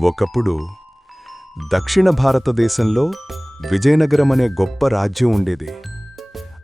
ఒకప్పుడు దక్షిణ భారతదేశంలో విజయనగరం అనే గొప్ప రాజ్యం ఉండేది.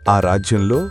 ఆ రాజ్యంలో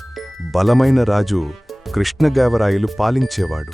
బలమైన రాజు కృష్ణదేవరాయలు పాలించేవాడు.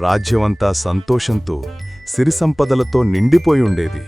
రాజ్యమంతా సంతోషంతో సిరి సంపదలతో నిండిపోయి ఉండేది.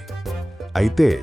అయితే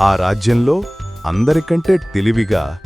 ఆ రాజ్యంలో అందరికంటే తెలివిగా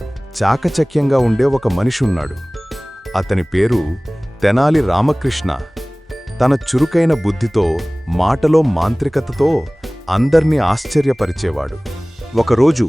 చాకచక్యంగా ఉండే ఒక మనిషి ఉన్నాడు. అతని పేరు తెనాలి రామకృష్ణ. తన చురుకైన బుద్ధితో మాటలో మాంత్రికతతో అందర్నీ ఆశ్చర్యపరిచేవాడు. ఒకరోజు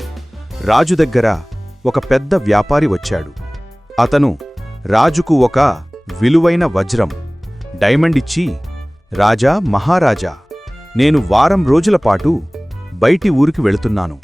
రాజు దగ్గర ఒక పెద్ద వ్యాపారి వచ్చాడు. అతను రాజుకు ఒక విలువైన వజ్రం డైమండ్ ఇచ్చి రాజా మహారాజా నేను వారం రోజుల పాటు బయటి ఊరికి వెళుతున్నాను.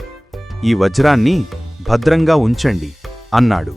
ఈ వజ్రాన్ని భద్రంగా ఉంచండి అన్నాడు.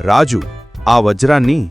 రాజు ఆ వజ్రాన్ని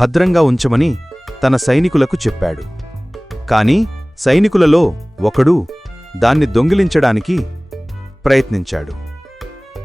భద్రంగా ఉంచమని తన సైనికులకు చెప్పాడు. కాని సైనికులలో ఒకడు దాన్ని దొంగిలించడానికి ప్రయత్నించాడు.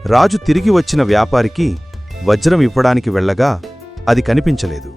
రాజు తిరిగి వచ్చిన వ్యాపారికి వజ్రం ఇవ్వడానికి వెళ్ళగా అది కనిపించలేదు.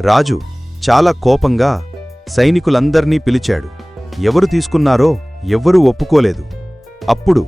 రాజు చాలా కోపంగా సైనికులందర్నీ పిలిచాడు. ఎవరు తీసుకున్నారో ఎవ్వరూ ఒప్పుకోలేదు. అప్పుడు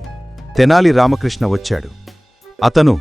తెనాలి రామకృష్ణ వచ్చాడు. అతను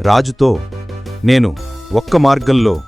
రాజుతో నేను ఒక్క మార్గంలో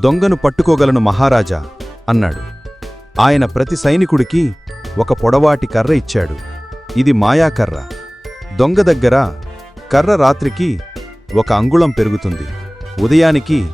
దొంగను పట్టుకోగలను మహారాజా అన్నాడు. ఆయన ప్రతి సైనికుడికి ఒక పొడవాటి కర్ర ఇచ్చాడు. ఇది మాయాకర్ర దొంగ దగ్గర కర్ర రాత్రికి ఒక అంగుళం పెరుగుతుంది. ఉదయానికి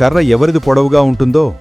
కర్ర ఎవరిది పొడవుగా ఉంటుందో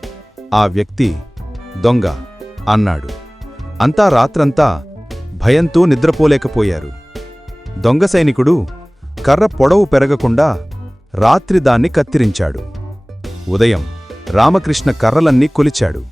ఆ వ్యక్తి దొంగ అన్నాడు. అంతా రాత్రంతా భయంతో నిద్రపోలేకపోయారు. దొంగ సైనికుడు కర్ర పొడవు పెరగకుండా రాత్రి దాన్ని కత్తిరించాడు. ఉదయం రామకృష్ణ కర్రలన్నీ కొలిచాడు.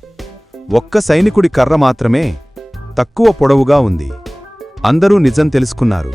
ఒక్క సైనికుడి కర్ర మాత్రమే తక్కువ పొడవుగా ఉంది. అందరూ నిజం తెలుసుకున్నారు.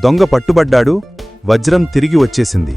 దొంగ పట్టుబడ్డాడు వజ్రం తిరిగి వచ్చేసింది.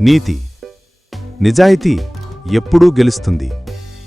నీతి నిజాయితీ ఎప్పుడూ గెలుస్తుంది.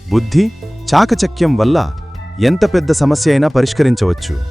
బుద్ధి చాకచక్యం వల్ల ఎంత పెద్ద సమస్య అయినా పరిష్కరించవచ్చు.